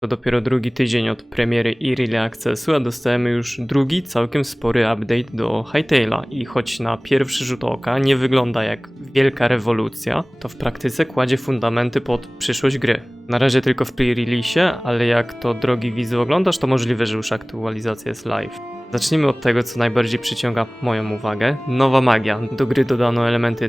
To dopiero drugi tydzień od premiery Early Accessu, a dostajemy już drugi całkiem spory update do Hytale'a i choć na pierwszy rzut oka nie wygląda jak wielka rewolucja, to w praktyce kładzie fundamenty pod przyszłość gry. Na razie tylko w pre-release, ale jak to drogi widzu oglądasz, to możliwe, że już aktualizacja jest live. Zacznijmy od tego, co najbardziej przyciąga moją uwagę. Nowa magia. Do gry dodano elementy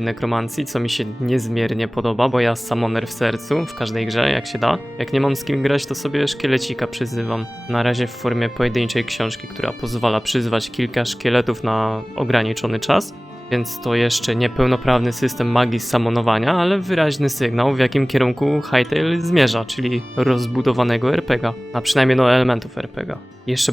nekromancji, co mi się niezmiernie podoba, bo ja summoner w sercu, w każdej grze, jak się da. Jak nie mam z kim grać, to sobie szkielecika przyzywam. Na razie w formie pojedynczej książki, która pozwala przyzwać kilka szkieletów na ograniczony czas. Więc to jeszcze niepełnoprawny system magii samonowania, ale wyraźny sygnał, w jakim kierunku Hytale zmierza, czyli rozbudowanego RPGa, a przynajmniej no elementów RPGa. Jeszcze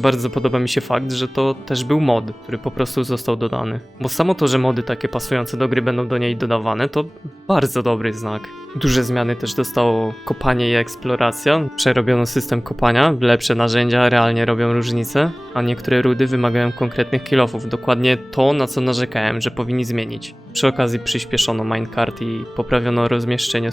bardzo podoba mi się fakt, że to też był mod, który po prostu został dodany. Bo samo to, że mody takie pasujące do gry będą do niej dodawane, to bardzo dobry znak. Duże zmiany też dostało kopanie i eksploracja. Przerobiono system kopania, lepsze narzędzia realnie robią różnicę, a niektóre rudy wymagają konkretnych kilofów. Dokładnie to, na co narzekałem, że powinni zmienić. Przy okazji przyspieszono minecart i poprawiono rozmieszczenie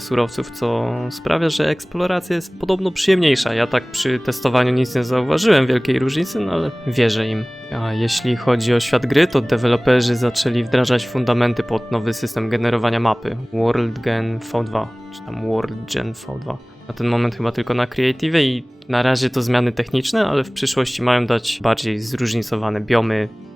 surowców, co sprawia, że eksploracja jest podobno przyjemniejsza. Ja tak przy testowaniu nic nie zauważyłem wielkiej różnicy, no ale wierzę im. A jeśli chodzi o świat gry, to deweloperzy zaczęli wdrażać fundamenty pod nowy system generowania mapy World Gen V2, czy tam World Gen V2. Na ten moment chyba tylko na Creative i na razie to zmiany techniczne, ale w przyszłości mają dać bardziej zróżnicowane biomy,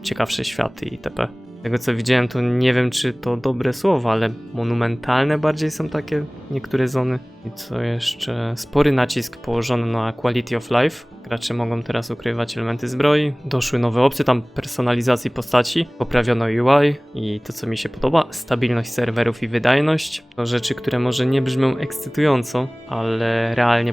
ciekawsze światy itp. Z tego co widziałem, to nie wiem czy to dobre słowa, ale monumentalne bardziej są takie niektóre zony. I co jeszcze? Spory nacisk położono na quality of life. Gracze mogą teraz ukrywać elementy zbroi. Doszły nowe opcje tam personalizacji postaci. Poprawiono UI i to co mi się podoba, stabilność serwerów i wydajność. To rzeczy, które może nie brzmią ekscytująco, ale realnie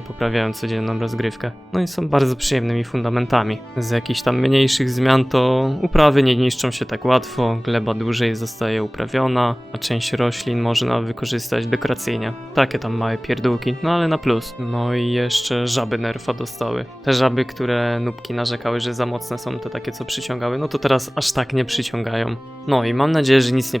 poprawiają codzienną rozgrywkę. No i są bardzo przyjemnymi fundamentami. Z jakichś tam mniejszych zmian to uprawy nie niszczą się tak łatwo, gleba dłużej zostaje uprawiona, a część roślin można wykorzystać dekoracyjnie. Takie tam małe pierdółki, no ale na plus. No i jeszcze żaby nerfa dostały. Te żaby, które nubki narzekały, że za mocne są te takie, co przyciągały, no to teraz aż tak nie przyciągają. No i mam nadzieję, że nic nie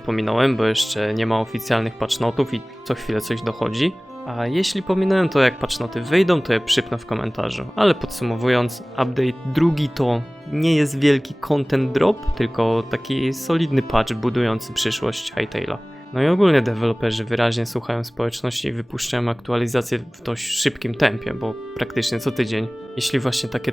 pominąłem, bo jeszcze nie ma oficjalnych patchnotów i co chwilę coś dochodzi. A jeśli pominąłem to jak patchnoty wyjdą, to je przypnę w komentarzu. Ale podsumowując, update drugi to nie jest wielki content drop, tylko taki solidny patch budujący przyszłość Hytale'a. No i ogólnie deweloperzy wyraźnie słuchają społeczności i wypuszczają aktualizacje w dość szybkim tempie, bo praktycznie co tydzień. Jeśli właśnie takie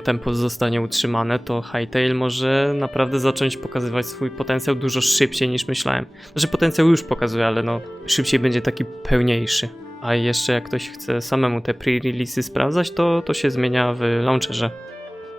tempo zostanie utrzymane, to Hytale może naprawdę zacząć pokazywać swój potencjał dużo szybciej niż myślałem. Że potencjał już pokazuje, ale no szybciej będzie taki pełniejszy. A jeszcze jak ktoś chce samemu te pre-release'y sprawdzać, to to się zmienia w launcherze.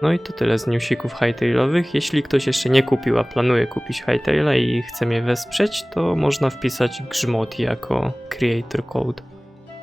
No i to tyle z newsików Hytale'owych. Jeśli ktoś jeszcze nie kupił, a planuje kupić Hytale'a i chce mnie wesprzeć, to można wpisać Grzmoti jako creator code.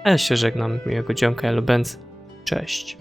A ja się żegnam, miłego dzionka Elobenz. Cześć.